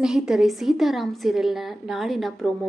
ಸ್ನೇಹಿತರೆ, ಸೀತಾರಾಮ್ ಸೀರಿಯಲ್ನ ನಾಳಿನ ಪ್ರೊಮೋ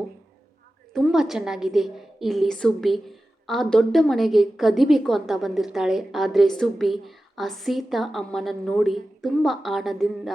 ತುಂಬ ಚೆನ್ನಾಗಿದೆ. ಇಲ್ಲಿ ಸುಬ್ಬಿ ಆ ದೊಡ್ಡ ಮನೆಗೆ ಕದಿಬೇಕು ಅಂತ ಬಂದಿರ್ತಾಳೆ. ಆದರೆ ಸುಬ್ಬಿ ಆ ಸೀತಾ ಅಮ್ಮನನ್ನು ನೋಡಿ ತುಂಬ ಆನಂದದಿಂದ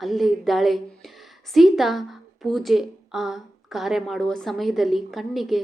ಅಲ್ಲೇ ಇದ್ದಾಳೆ. ಸೀತಾ ಪೂಜೆ, ಆ ಕಾರ್ಯ ಮಾಡುವ ಸಮಯದಲ್ಲಿ ಕಣ್ಣಿಗೆ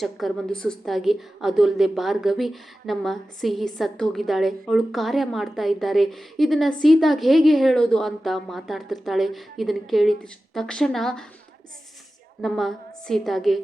ಚಕ್ಕರ್ ಬಂದು ಸುಸ್ತಾಗಿ, ಅದು ಅಲ್ಲದೆ ಭಾರ್ಗವಿ ನಮ್ಮ ಸಿಹಿ ಸತ್ತೋಗಿದ್ದಾಳೆ. ಅವಳು ಕಾರ್ಯ ಮಾಡ್ತಾ ಇದ್ದಾರೆ. ಇದನ್ನು ಸೀತಾಗೆ ಹೇಗೆ ಹೇಳೋದು ಅಂತ ಮಾತಾಡ್ತಿರ್ತಾಳೆ. ಇದನ್ನು ಕೇಳಿದ ತಕ್ಷಣ ನಮ್ಮ ಸೀತಾಗೆ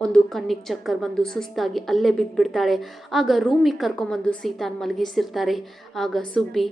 ಒಂದು ಕಣ್ಣಿಗೆ ಚಕ್ಕರ್ ಬಂದು ಸುಸ್ತಾಗಿ ಅಲ್ಲೇ ಬಿದ್ದುಬಿಡ್ತಾಳೆ ಆಗ ರೂಮಿಗೆ ಕರ್ಕೊಂಬಂದು ಸೀತಾನ ಮಲಗಿಸಿರ್ತಾರೆ. ಆಗ ಸುಬ್ಬಿ,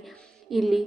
ಇಲ್ಲಿ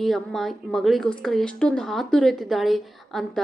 ಈ ಅಮ್ಮ ಮಗಳಿಗೋಸ್ಕರ ಎಷ್ಟೊಂದು ಹಾತುರೈತಿದ್ದಾಳೆ ಅಂತ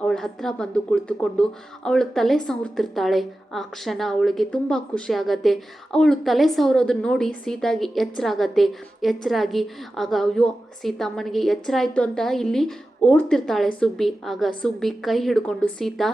ಅವಳ ಹತ್ರ ಬಂದು ಕುಳಿತುಕೊಂಡು ಅವಳು ತಲೆ ಸವರ್ತಿರ್ತಾಳೆ. ಆ ಕ್ಷಣ ಅವಳಿಗೆ ತುಂಬ ಖುಷಿ ಆಗತ್ತೆ. ಅವಳು ತಲೆ ಸವರೋದನ್ನ ನೋಡಿ ಸೀತಾಗೆ ಎಚ್ಚರಾಗತ್ತೆ ಎಚ್ಚರಾಗಿ ಆಗ ಅಯ್ಯೋ, ಸೀತಾಮ್ಮನಿಗೆ ಎಚ್ಚರ ಆಯಿತು ಅಂತ ಇಲ್ಲಿ ಓಡ್ತಿರ್ತಾಳೆ ಸುಬ್ಬಿ. ಆಗ ಸುಬ್ಬಿ ಕೈ ಹಿಡ್ಕೊಂಡು, ಸೀತಾ,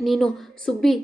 ನೀನು ಸುಬ್ಬಿ,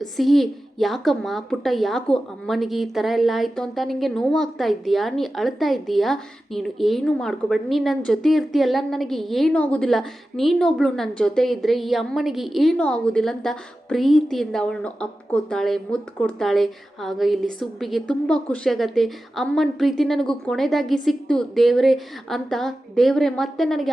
ಸಿಹಿ ಯಾಕಮ್ಮ, ಪುಟ್ಟ ಯಾಕೋ ಅಮ್ಮನಿಗೆ ಈ ಥರ ಎಲ್ಲ ಆಯಿತು ಅಂತ ನಿನಗೆ ನೋವಾಗ್ತಾ ಇದ್ದೀಯಾ? ನೀ ಅಳ್ತಾ ಇದ್ದೀಯಾ? ನೀನು ಏನು ಮಾಡ್ಕೋಬೇಡ. ನೀನು ನನ್ನ ಜೊತೆ ಇರ್ತೀಯಲ್ಲ, ನನಗೆ ಏನೂ ಆಗೋದಿಲ್ಲ. ನೀನೊಬ್ಳು ನನ್ನ ಜೊತೆ ಇದ್ದರೆ ಈ ಅಮ್ಮನಿಗೆ ಏನೂ ಆಗೋದಿಲ್ಲ ಅಂತ ಪ್ರೀತಿಯಿಂದ ಅವಳನ್ನು ಅಪ್ಕೋತಾಳೆ ಮುತ್ತು ಕೊಡ್ತಾಳೆ ಆಗ ಇಲ್ಲಿ ಸುಬ್ಬಿಗೆ ತುಂಬ ಖುಷಿಯಾಗತ್ತೆ ಅಮ್ಮನ ಪ್ರೀತಿ ನನಗೂ ಕೊನೆಯದಾಗಿ ಸಿಕ್ತು. ದೇವರೇ ಅಂತ, ದೇವರೇ ಮತ್ತೆ ನನಗೆ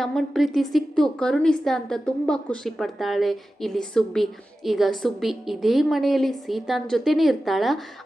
ಅಮ್ಮನ ಪ್ರೀತಿ ಸಿಕ್ತು, ಕರುಣಿಸ್ತಾ ಅಂತ ತುಂಬ ಖುಷಿ ಪಡ್ತಾಳೆ ಇಲ್ಲಿ ಸುಬ್ಬಿ. ಈಗ ಸುಬ್ಬಿ ಇದೇ ಮನೆಯಲ್ಲಿ ಸೀತಾನ್ ಜೊತೆನೇ ಇರ್ತಾಳ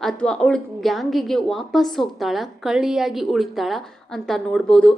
ಅಥವಾ ಅವಳು ಗ್ಯಾಂಗಿಗೆ ವಾಪಸ್ ಹೋಗ್ತಾಳ, ಕಳ್ಳಿಯಾಗಿ ಉಳಿತಾಳ ಅಂತ ನೋಡ್ಬೋದು.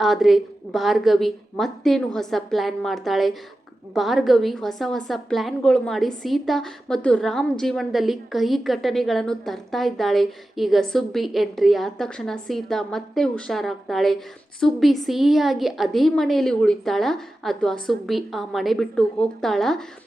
ಆದರೆ ಭಾರ್ಗವಿ ಮತ್ತೇನು ಹೊಸ ಪ್ಲ್ಯಾನ್ ಮಾಡ್ತಾಳೆ? ಭಾರ್ಗವಿ ಹೊಸ ಹೊಸ ಪ್ಲ್ಯಾನ್ಗಳು ಮಾಡಿ ಸೀತಾ ಮತ್ತು ರಾಮ್ ಜೀವನದಲ್ಲಿ ಕಹಿ ಘಟನೆಗಳನ್ನು ತರ್ತಾ ಇದ್ದಾಳೆ. ಈಗ ಸುಬ್ಬಿ ಎಂಟ್ರಿ ಆದ ತಕ್ಷಣ ಸೀತಾ ಮತ್ತೆ ಹುಷಾರಾಗ್ತಾಳೆ. ಸುಬ್ಬಿ ಸಿಹಿಯಾಗಿ ಅದೇ ಮನೆಯಲ್ಲಿ ಉಳಿತಾಳ ಅಥವಾ ಸುಬ್ಬಿ ಆ ಮನೆ ಬಿಟ್ಟು ಹೋಗ್ತಾಳ?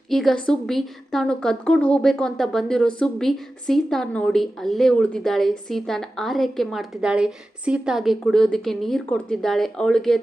ಈಗ ಸುಬ್ಬಿ ತಾನು ಕದ್ಕೊಂಡು ಹೋಗಬೇಕು ಅಂತ ಬಂದಿರೋ ಸುಬ್ಬಿ ಸೀತಾ ನೋಡಿ ಅಲ್ಲೇ ಉಳಿದಿದ್ದಾಳೆ. ಸೀತಾನ ಆರೈಕೆ ಮಾಡ್ತಿದ್ದಾಳೆ. ಸೀತಾಗೆ ಕುಡಿಯೋದಕ್ಕೆ ನೀರು ಕೊಡ್ತಿದ್ದಾಳೆ. ಅವಳಿಗೆ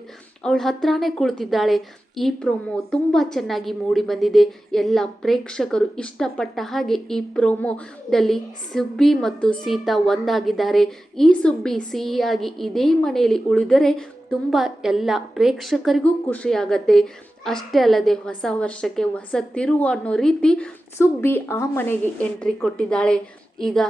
ಅವಳ ಹತ್ರನೇ ಕುಳಿತಿದ್ದಾಳೆ. ಈ ಪ್ರೋಮೋ ತುಂಬ ಚೆನ್ನಾಗಿ ಮೂಡಿ ಬಂದಿದೆ. ಎಲ್ಲ ಪ್ರೇಕ್ಷಕರು ಇಷ್ಟಪಟ್ಟ ಹಾಗೆ ಈ ಪ್ರೋಮೋದಲ್ಲಿ ಸುಬ್ಬಿ ಮತ್ತು ಸೀತಾ ಒಂದಾಗಿದ್ದಾರೆ. ಈ ಸುಬ್ಬಿ ಸಿಹಿಯಾಗಿ ಇದೇ ಮನೆಯಲ್ಲಿ ಉಳಿದರೆ ತುಂಬ ಎಲ್ಲ ಪ್ರೇಕ್ಷಕರಿಗೂ ಖುಷಿಯಾಗತ್ತೆ. ಅಷ್ಟೇ ಅಲ್ಲದೆ ಹೊಸ ವರ್ಷಕ್ಕೆ ಹೊಸ ತಿರುವು ಅನ್ನೋ ರೀತಿ ಸುಬ್ಬಿ ಆ ಮನೆಗೆ ಎಂಟ್ರಿ ಕೊಟ್ಟಿದ್ದಾಳೆ. ಈಗ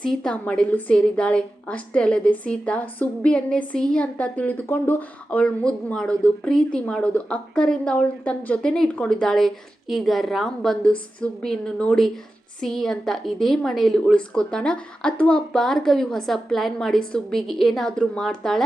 ಸೀತಾ ಮಡಿಲು ಸೇರಿದ್ದಾಳೆ. ಅಷ್ಟೇ ಅಲ್ಲದೆ ಸೀತಾ ಸುಬ್ಬಿಯನ್ನೇ ಸಿಹಿ ಅಂತ ತಿಳಿದುಕೊಂಡು ಅವಳು ಮುದ್ದು ಮಾಡೋದು, ಪ್ರೀತಿ ಮಾಡೋದು, ಅಕ್ಕರಿಂದ ಅವಳು ತನ್ನ ಜೊತೆನೇ ಇಟ್ಕೊಂಡಿದ್ದಾಳೆ. ಈಗ ರಾಮ್ ಬಂದು ಸುಬ್ಬಿಯನ್ನು ನೋಡಿ ಸಿಹಿ ಅಂತ ಇದೇ ಮನೆಯಲ್ಲಿ ಉಳಿಸ್ಕೊತಾನ ಅಥವಾ ಭಾರ್ಗವಿ ಹೊಸ ಪ್ಲ್ಯಾನ್ ಮಾಡಿ ಸುಬ್ಬಿಗೆ ಏನಾದರೂ ಮಾಡ್ತಾಳ?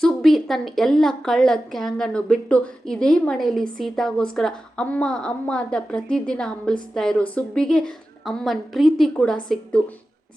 ಸುಬ್ಬಿ ತನ್ನ ಎಲ್ಲ ಕಳ್ಳ ಕ್ಯಾಂಗನ್ನು ಬಿಟ್ಟು ಇದೇ ಮನೆಯಲ್ಲಿ ಸೀತಾಗೋಸ್ಕರ ಅಮ್ಮ ಅಮ್ಮ ಅಂತ ಪ್ರತಿದಿನ ಹಂಬಲಿಸ್ತಾ ಇರೋ ಸುಬ್ಬಿಗೆ ಅಮ್ಮನ ಪ್ರೀತಿ ಕೂಡ ಸಿಕ್ತು.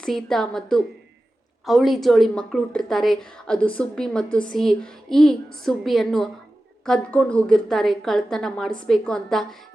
ಸೀತಾ ಮತ್ತು ಅವಳಿ ಜೋಳಿ ಮಕ್ಕಳು ಹುಟ್ಟಿರ್ತಾರೆ. ಅದು ಸುಬ್ಬಿ ಮತ್ತು ಸಿಹಿ. ಈ ಸುಬ್ಬಿಯನ್ನು ಕದ್ಕೊಂಡು ಹೋಗಿರ್ತಾರೆ ಕಳ್ತನ ಮಾಡಿಸ್ಬೇಕು ಅಂತ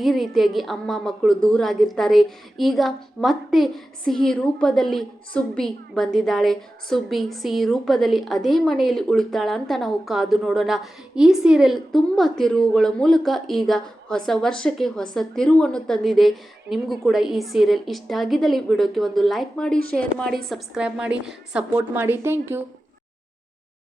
ಈ ರೀತಿಯಾಗಿ ಅಮ್ಮ ಮಕ್ಕಳು ದೂರ ಆಗಿರ್ತಾರೆ. ಈಗ ಮತ್ತೆ ಸಿಹಿ ರೂಪದಲ್ಲಿ ಸುಬ್ಬಿ ಬಂದಿದ್ದಾಳೆ. ಸುಬ್ಬಿ ಸಿಹಿ ರೂಪದಲ್ಲಿ ಅದೇ ಮನೆಯಲ್ಲಿ ಉಳಿತಾಳ ಅಂತ ನಾವು ಕಾದು ನೋಡೋಣ. ಈ ಸೀರಿಯಲ್ ತುಂಬ ತಿರುವುಗಳ ಮೂಲಕ ಈಗ ಹೊಸ ವರ್ಷಕ್ಕೆ ಹೊಸ ತಿರುವನ್ನು ತಂದಿದೆ. ನಿಮಗೂ ಕೂಡ ಈ ಸೀರಿಯಲ್ ಇಷ್ಟ ಆಗಿದ್ದಲ್ಲಿ ವಿಡಿಯೋಕ್ಕೆ ಒಂದು ಲೈಕ್ ಮಾಡಿ, ಶೇರ್ ಮಾಡಿ, ಸಬ್ಸ್ಕ್ರೈಬ್ ಮಾಡಿ, ಸಪೋರ್ಟ್ ಮಾಡಿ. Thank you.